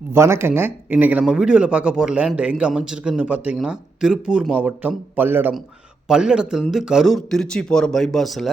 வணக்கங்க. இன்றைக்கி நம்ம வீடியோவில் பார்க்க போகிற லேண்ட் எங்கே அமைஞ்சிருக்குன்னு பார்த்தீங்கன்னா திருப்பூர் மாவட்டம் பல்லடம். பல்லடத்துலேருந்து கரூர் திருச்சி போகிற பைபாஸில்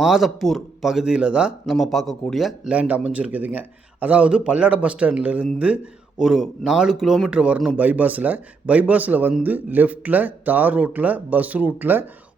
மாதப்பூர் பகுதியில் தான் நம்ம பார்க்கக்கூடிய லேண்ட் அமைஞ்சிருக்குதுங்க. அதாவது பல்லடம் பஸ் ஸ்டாண்ட்லேருந்து ஒரு நாலு கிலோமீட்டர் வரணும் பைபாஸில் பைபாஸில் வந்து லெஃப்ட்டில் தார் ரோட்டில் பஸ் ரூட்டில்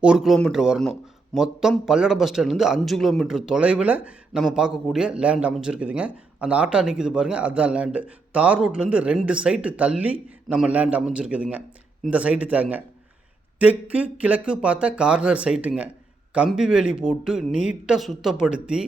ஒரு கிலோமீட்டர் வரணும். மொத்தம் பல்லட பஸ் ஸ்டாண்ட்லேருந்து அஞ்சு கிலோமீட்டர் தொலைவில் நம்ம பார்க்கக்கூடிய லேண்ட் அமைஞ்சிருக்குதுங்க. அந்த ஆட்டோ நிற்குது பாருங்கள் அதுதான் லேண்டு தார் ரோட்லேருந்து ரெண்டு சைட்டு தள்ளி நம்ம லேண்ட் அமைஞ்சிருக்குதுங்க. இந்த சைட்டு தாங்க. தெற்கு கிழக்கு பார்த்தா கார்னர் சைட்டுங்க கம்பி வேலி போட்டு நீட்டாக சுத்தப்படுத்தி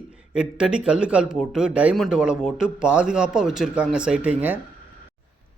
எட்டடி கல்லுக்கால் போட்டு டைமண்ட் வலை போட்டு பாதுகாப்பாக வச்சுருக்காங்க சைட்டைங்க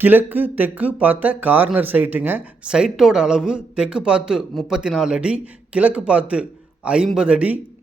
கிழக்கு தெற்கு பார்த்த கார்னர் சைட்டுங்க சைட்டோட அளவு தெற்கு பார்த்து முப்பத்தி நாலு அடி கிழக்கு பார்த்து ஐம்பது அடி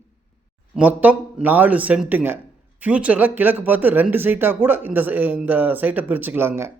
மொத்தம் நாலு சென்ட்டுங்க. ஃப்யூச்சரில் கிழக்கு பார்த்து ரெண்டு சைட்டாக கூட இந்த சை- இந்த சைட்டை பிரிச்சுக்கலாங்க.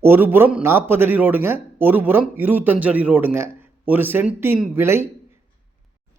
ஒரு புறம் நாற்பது அடி ரோடுங்க ஒரு புறம் இருபத்தஞ்சு அடி ரோடுங்க. ஒரு சென்ட்டின் விலை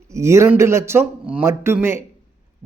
இரண்டு லட்சம் மட்டுமே.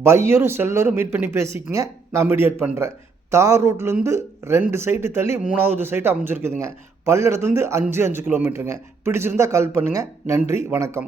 பையரும் செல்லரும் மீட் பண்ணி பேசிக்கங்க நான் மீடியேட் பண்ணுறேன் தார் ரோட்லேருந்து ரெண்டு சைட்டு தள்ளி மூணாவது சைட்டு அமைஞ்சிருக்குதுங்க. பல்லடத்துலேருந்து அஞ்சு அஞ்சு கிலோமீட்டருங்க பிடிச்சிருந்தா கால் பண்ணுங்கள் நன்றி வணக்கம்.